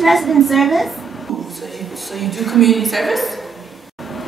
interested in service. So you, so you do community service?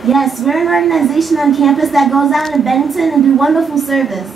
Yes, we're an organization on campus that goes out in Bennington and do wonderful service.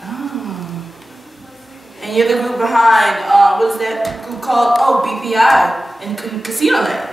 Oh. And you're the group behind, uh, what is that group called? Oh, BPI and Ca- Casino Night.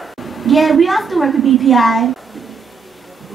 Yeah, we often work with BPI.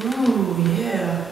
Ooh, yeah.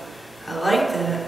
I like that.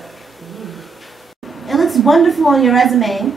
It looks wonderful on your resume.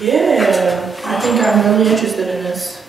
Yeah, I think I'm really interested in this.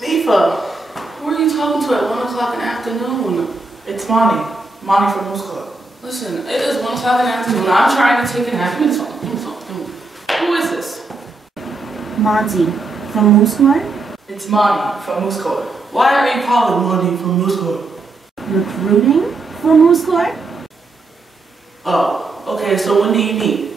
Aoife, Who are you talking to at 1 o'clock in the afternoon? it's Monty. Monty from Moose Club. Listen, it is 1 o'clock in the afternoon. I'm trying to take a nap. Give me this phone. Give me this phone. Who is this? Monty from Moose Corps. It's Monty from Moose Club. Why are you calling Monty from Moose Club? Recruiting for Moose Corps. Oh, okay, so when do you meet?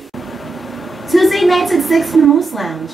Tuesday nights at 6 in the Moose Lounge.